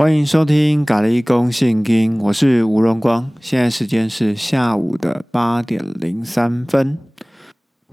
欢迎收听《咖喱公信经》，我是吴荣光。现在时间是下午的八点零三分。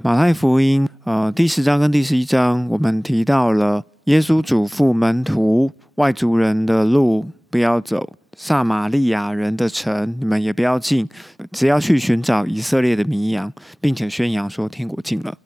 马太福音呃第十章跟第十一章，我们提到了耶稣嘱咐门徒，外族人的路不要走，撒玛利亚人的城你们也不要进，只要去寻找以色列的迷羊，并且宣扬说天国近了。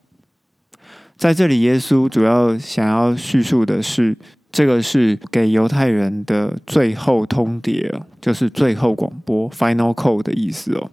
在这里，耶稣主要想要叙述的是。这个是给犹太人的最后通牒，就是最后广播 （final call） 的意思哦。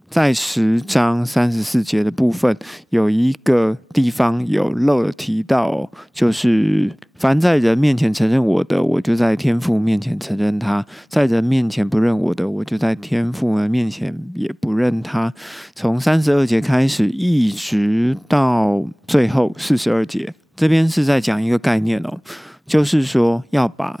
在十章三十四节的部分，有一个地方有漏了提到，就是凡在人面前承认我的，我就在天父面前承认他；在人面前不认我的，我就在天父面前也不认他。从三十二节开始，一直到最后四十二节。这边是在讲一个概念哦，就是说要把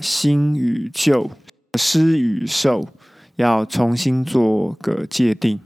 新与旧、施与受，要重新做个界定。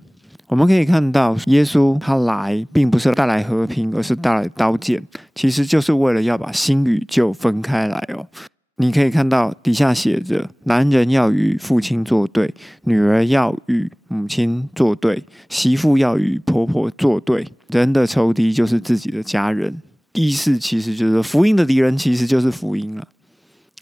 我们可以看到，耶稣他来并不是带来和平，而是带来刀剑，其实就是为了要把新与旧分开来哦。你可以看到底下写着：男人要与父亲作对，女儿要与母亲作对，媳妇要与婆婆作对。人的仇敌就是自己的家人。意思其实就是福音的敌人其实就是福音了，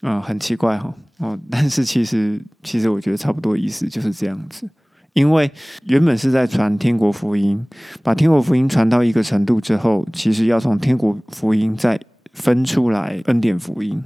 啊，很奇怪哈，哦，但是其实其实我觉得差不多意思就是这样子，因为原本是在传天国福音，把天国福音传到一个程度之后，其实要从天国福音再分出来恩典福音，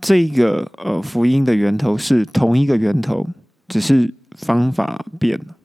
这个呃福音的源头是同一个源头，只是方法变了。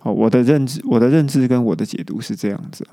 好，我的认知，我的认知跟我的解读是这样子。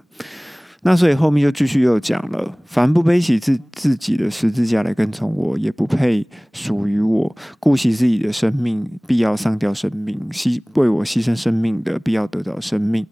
那所以后面就继续又讲了：凡不背起自自己的十字架来跟从我，也不配属于我。顾惜自己的生命，必要上吊生命；牺为我牺牲生命的，必要得到生命。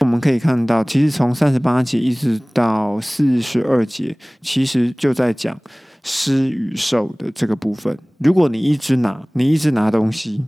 我们可以看到，其实从三十八节一直到四十二节，其实就在讲施与受的这个部分。如果你一直拿，你一直拿东西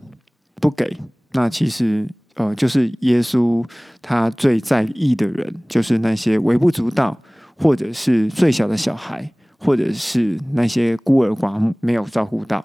不给，那其实。呃，就是耶稣他最在意的人，就是那些微不足道，或者是最小的小孩，或者是那些孤儿寡母没有照顾到。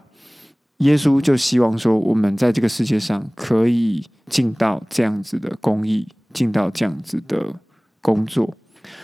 耶稣就希望说，我们在这个世界上可以尽到这样子的公益，尽到这样子的工作。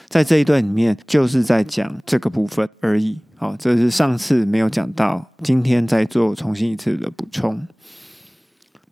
在这一段里面，就是在讲这个部分而已。好，这是上次没有讲到，今天再做重新一次的补充。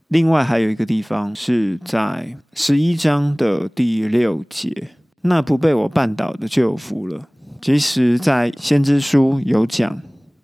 另外还有一个地方是在十一章的第六节，那不被我绊倒的就有福了。其实，在先知书有讲，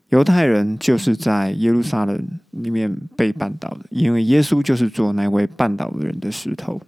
犹太人就是在耶路撒冷里面被绊倒的，因为耶稣就是做那位绊倒的人的石头，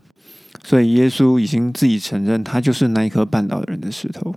所以耶稣已经自己承认他就是那一颗绊倒的人的石头，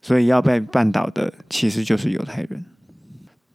所以要被绊倒的其实就是犹太人。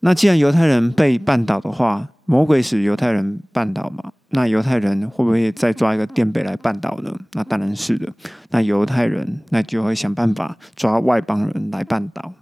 那既然犹太人被绊倒的话，魔鬼使犹太人绊倒嘛？那犹太人会不会再抓一个垫背来绊倒呢？那当然是的。那犹太人那就会想办法抓外邦人来绊倒。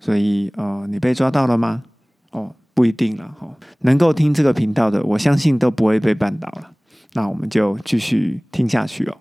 所以呃，你被抓到了吗？哦，不一定了哈。能够听这个频道的，我相信都不会被绊倒了。那我们就继续听下去哦。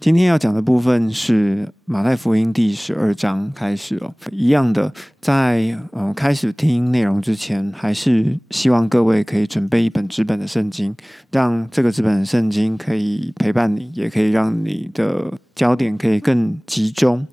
今天要讲的部分是马太福音第十二章开始哦，一样的，在嗯开始听内容之前，还是希望各位可以准备一本纸本的圣经，让这个纸本的圣经可以陪伴你，也可以让你的焦点可以更集中。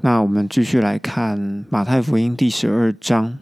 那我们继续来看马太福音第十二章，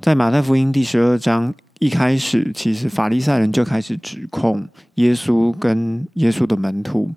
在马太福音第十二章。一开始，其实法利赛人就开始指控耶稣跟耶稣的门徒，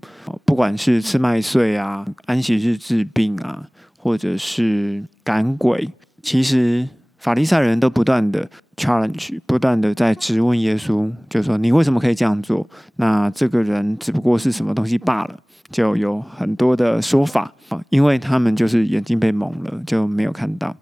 不管是吃麦穗啊、安息日治病啊，或者是赶鬼，其实法利赛人都不断的 challenge，不断的在质问耶稣，就说你为什么可以这样做？那这个人只不过是什么东西罢了，就有很多的说法啊，因为他们就是眼睛被蒙了，就没有看到。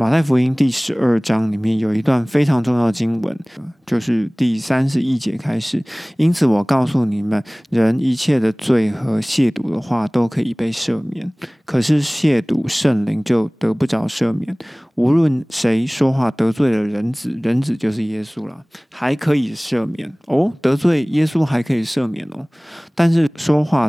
马太福音第十二章里面有一段非常重要的经文，就是第三十一节开始。因此，我告诉你们，人一切的罪和亵渎的话都可以被赦免，可是亵渎圣灵就得不着赦免。无论谁说话得罪了人子，人子就是耶稣了，还可以赦免哦。得罪耶稣还可以赦免哦，但是说话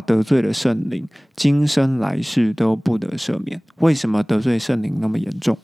得罪了圣灵，今生来世都不得赦免。为什么得罪圣灵那么严重？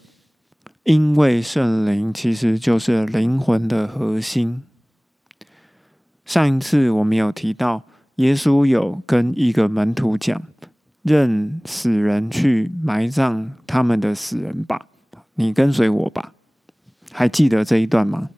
因为圣灵其实就是灵魂的核心。上一次我们有提到，耶稣有跟一个门徒讲：“任死人去埋葬他们的死人吧，你跟随我吧。”还记得这一段吗？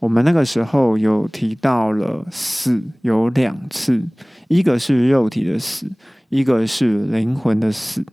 我们那个时候有提到了死有两次，一个是肉体的死，一个是灵魂的死。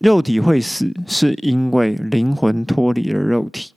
肉体会死，是因为灵魂脱离了肉体。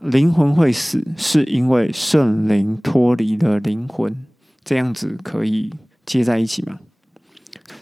灵魂会死，是因为圣灵脱离了灵魂，这样子可以接在一起吗？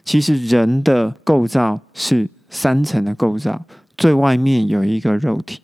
其实人的构造是三层的构造，最外面有一个肉体，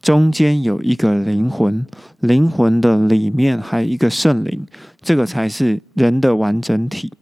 中间有一个灵魂，灵魂的里面还有一个圣灵，这个才是人的完整体。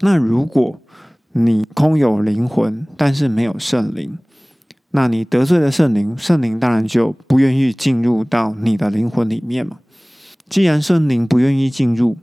那如果你空有灵魂，但是没有圣灵，那你得罪了圣灵，圣灵当然就不愿意进入到你的灵魂里面嘛。既然圣灵不愿意进入，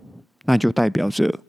那就代表着，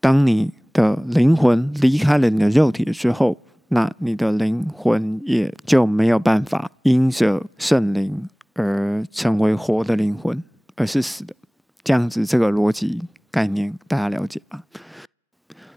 当你的灵魂离开了你的肉体之后，那你的灵魂也就没有办法因着圣灵而成为活的灵魂，而是死的。这样子，这个逻辑概念大家了解吧？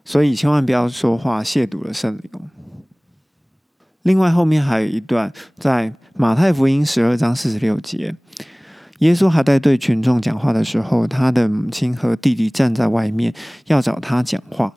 所以千万不要说话亵渎了圣灵。另外，后面还有一段，在马太福音十二章四十六节，耶稣还在对群众讲话的时候，他的母亲和弟弟站在外面要找他讲话。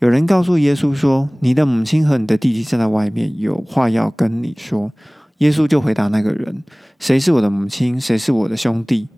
有人告诉耶稣说：“你的母亲和你的弟弟站在外面，有话要跟你说。”耶稣就回答那个人：“谁是我的母亲？谁是我的兄弟？”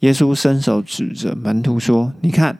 耶稣伸手指着门徒说：“你看，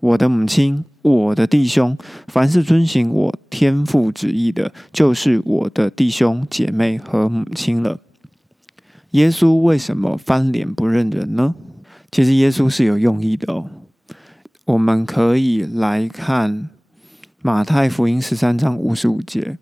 我的母亲。”我的弟兄，凡是遵行我天父旨意的，就是我的弟兄姐妹和母亲了。耶稣为什么翻脸不认人呢？其实耶稣是有用意的哦。我们可以来看马太福音十三章五十五节，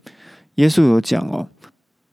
耶稣有讲哦，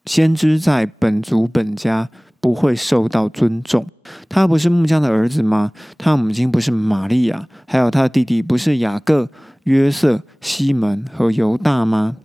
先知在本族本家。不会受到尊重。他不是木匠的儿子吗？他母亲不是玛利亚，还有他的弟弟不是雅各、约瑟、西门和犹大吗？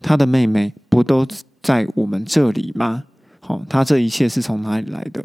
他的妹妹不都在我们这里吗？好，他这一切是从哪里来的？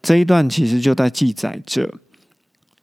这一段其实就在记载着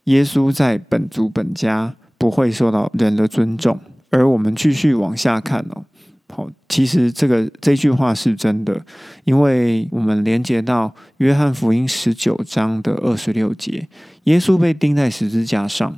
耶稣在本族本家不会受到人的尊重。而我们继续往下看哦。好，其实这个这句话是真的，因为我们连接到约翰福音十九章的二十六节，耶稣被钉在十字架上，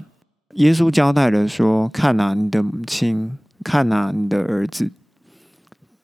耶稣交代了说：“看哪，你的母亲；看哪，你的儿子。”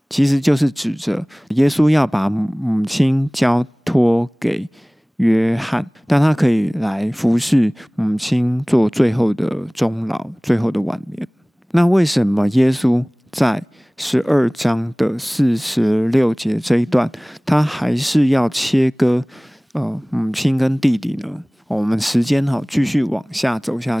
其实就是指着耶稣要把母亲交托给约翰，但他可以来服侍母亲，做最后的终老、最后的晚年。那为什么耶稣在？十二章的四十六节这一段，他还是要切割呃母亲跟弟弟呢。我们时间哈继续往下走下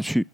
去。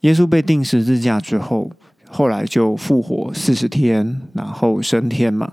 耶稣被钉十字架之后，后来就复活四十天，然后升天嘛。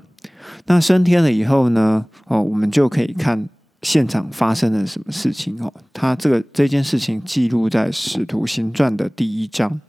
那升天了以后呢，哦，我们就可以看现场发生了什么事情哦。他这个这件事情记录在使徒行传的第一章。《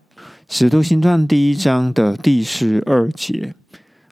使徒行传》第一章的第十二节，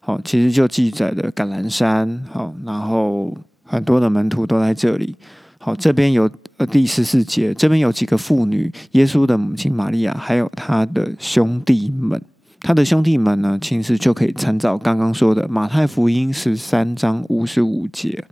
好，其实就记载了橄榄山，好，然后很多的门徒都在这里。好，这边有呃第十四节，这边有几个妇女，耶稣的母亲玛利亚，还有他的兄弟们。他的兄弟们呢，其实就可以参照刚刚说的马太福音十三章五十五节，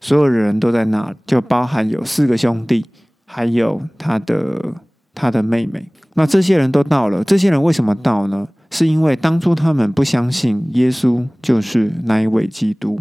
所有人都在那，就包含有四个兄弟，还有他的。他的妹妹，那这些人都到了。这些人为什么到呢？是因为当初他们不相信耶稣就是那一位基督。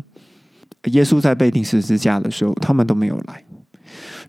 耶稣在被钉十字架的时候，他们都没有来。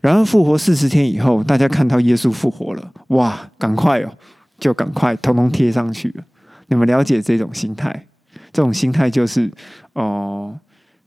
然后复活四十天以后，大家看到耶稣复活了，哇，赶快哦，就赶快通通贴上去了。你们了解这种心态？这种心态就是哦，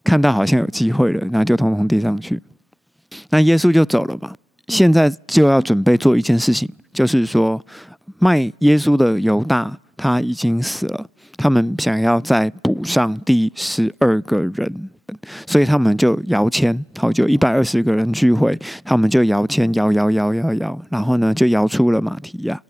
看到好像有机会了，那就通通贴上去。那耶稣就走了嘛。现在就要准备做一件事情，就是说卖耶稣的犹大他已经死了，他们想要再补上第十二个人，所以他们就摇签，好，就一百二十个人聚会，他们就摇签，摇摇摇摇摇，然后呢就摇出了马提亚，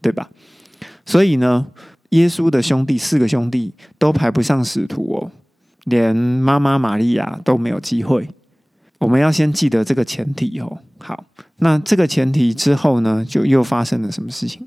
对吧？所以呢，耶稣的兄弟四个兄弟都排不上使徒哦，连妈妈玛利亚都没有机会。我们要先记得这个前提哦。好，那这个前提之后呢，就又发生了什么事情？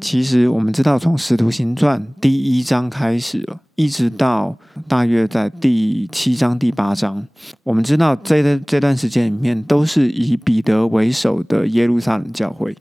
其实我们知道，从《使徒行传》第一章开始了，一直到大约在第七章、第八章，我们知道这段这段时间里面都是以彼得为首的耶路撒冷教会。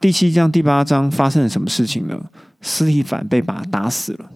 第七章、第八章发生了什么事情呢？斯提凡被把他打死了。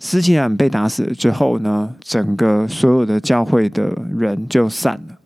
斯提凡被打死了之后呢，整个所有的教会的人就散了，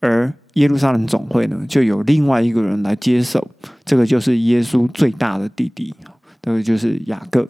而。耶路撒冷总会呢，就有另外一个人来接手，这个就是耶稣最大的弟弟，这个就是雅各。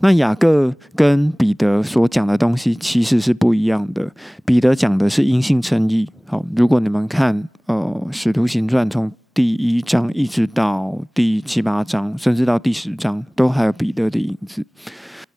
那雅各跟彼得所讲的东西其实是不一样的。彼得讲的是因信称义。好，如果你们看呃《使徒行传》从第一章一直到第七八章，甚至到第十章，都还有彼得的影子。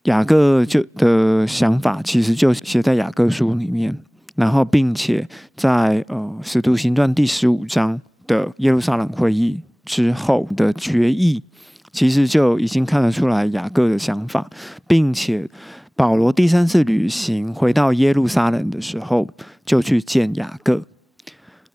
雅各就的想法其实就写在雅各书里面。然后，并且在呃《使徒行传》第十五章的耶路撒冷会议之后的决议，其实就已经看得出来雅各的想法，并且保罗第三次旅行回到耶路撒冷的时候，就去见雅各。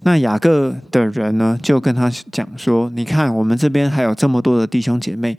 那雅各的人呢，就跟他讲说：“你看，我们这边还有这么多的弟兄姐妹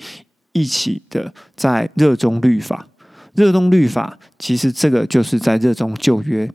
一起的在热衷律法，热衷律法，其实这个就是在热衷旧约。”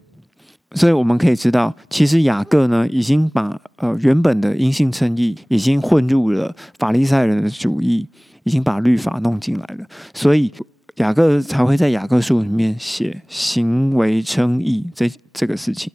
所以我们可以知道，其实雅各呢，已经把呃原本的因性称义，已经混入了法利赛人的主义，已经把律法弄进来了。所以雅各才会在雅各书里面写行为称义这这个事情。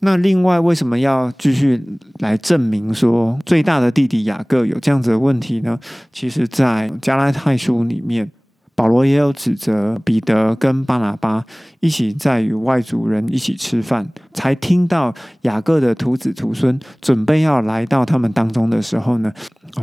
那另外为什么要继续来证明说最大的弟弟雅各有这样子的问题呢？其实，在加拉太书里面。保罗也有指责彼得跟巴拿巴一起在与外族人一起吃饭，才听到雅各的徒子徒孙准备要来到他们当中的时候呢，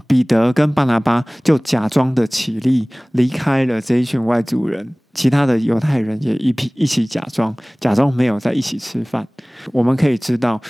彼得跟巴拿巴就假装的起立离开了这一群外族人，其他的犹太人也一批一起假装假装没有在一起吃饭。我们可以知道，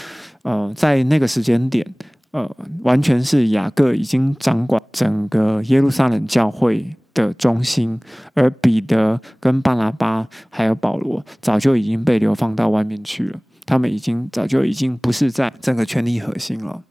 呃，在那个时间点，呃，完全是雅各已经掌管整个耶路撒冷教会。的中心，而彼得跟巴拿巴还有保罗早就已经被流放到外面去了，他们已经早就已经不是在整个权力核心了。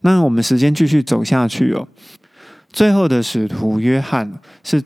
那我们时间继续走下去哦，最后的使徒约翰是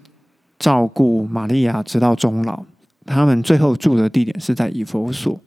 照顾玛利亚直到终老，他们最后住的地点是在以佛所，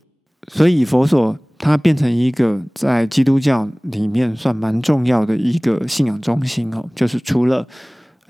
所以以佛所它变成一个在基督教里面算蛮重要的一个信仰中心哦，就是除了。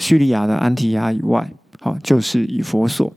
叙利亚的安提亚以外，好就是以佛所。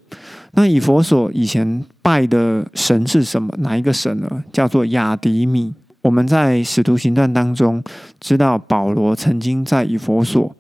那以佛所以前拜的神是什么？哪一个神呢？叫做亚迪米。我们在使徒行传当中知道，保罗曾经在以佛所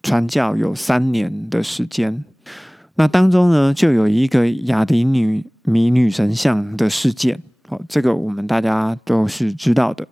传教有三年的时间。那当中呢，就有一个亚迪女米女神像的事件。好，这个我们大家都是知道的。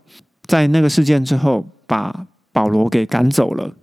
在那个事件之后，把保罗给赶走了。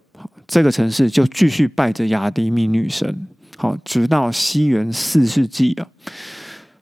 这个城市就继续拜着雅迪米女神，好，直到西元四世纪啊。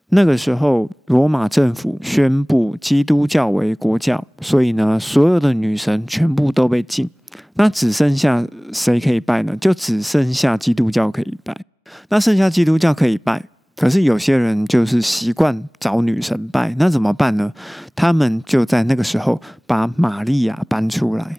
那个时候，罗马政府宣布基督教为国教，所以呢，所有的女神全部都被禁。那只剩下谁可以拜呢？就只剩下基督教可以拜。那剩下基督教可以拜，可是有些人就是习惯找女神拜，那怎么办呢？他们就在那个时候把玛利亚搬出来。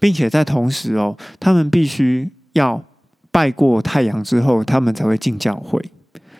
并且在同时哦，他们必须要拜过太阳之后，他们才会进教会。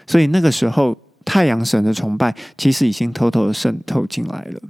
所以那个时候，太阳神的崇拜其实已经偷偷的渗透进来了。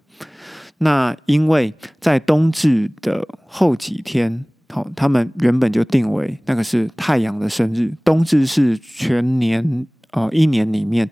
那因为在冬至的后几天，好，他们原本就定为那个是太阳的生日。冬至是全年呃一年里面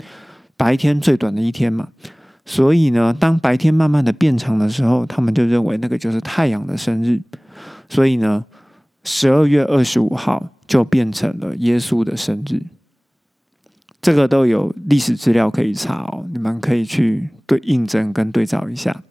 白天最短的一天嘛，所以呢，当白天慢慢的变长的时候，他们就认为那个就是太阳的生日。所以呢，十二月二十五号就变成了耶稣的生日。这个都有历史资料可以查哦，你们可以去对印证跟对照一下。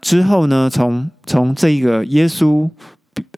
之后呢，从从这个耶稣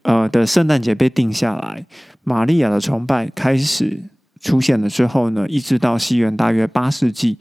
呃的圣诞节被定下来，玛利亚的崇拜开始出现了之后呢，一直到西元大约八世纪，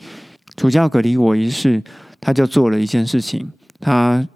主教格里我一世他就做了一件事情，他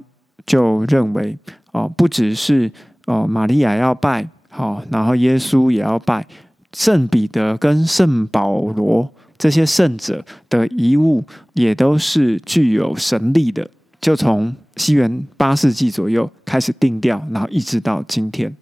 就认为。哦，不只是哦，玛利亚要拜好，然后耶稣也要拜，圣彼得跟圣保罗这些圣者的遗物也都是具有神力的，就从西元八世纪左右开始定调，然后一直到今天。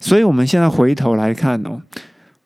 所以，我们现在回头来看哦，《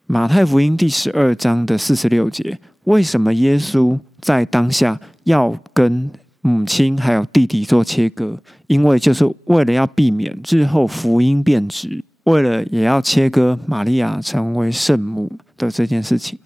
马太福音》第十二章的四十六节，为什么耶稣在当下要跟母亲还有弟弟做切割？因为就是为了要避免日后福音变质，为了也要切割玛利亚成为圣母的这件事情。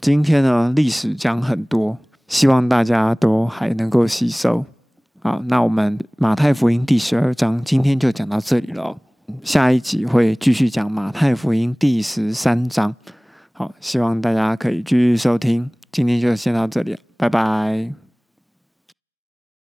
今天呢，历史讲很多，希望大家都还能够吸收。好，那我们《马太福音》第十二章今天就讲到这里了。下一集会继续讲马太福音第十三章，好，希望大家可以继续收听。今天就先到这里，拜拜。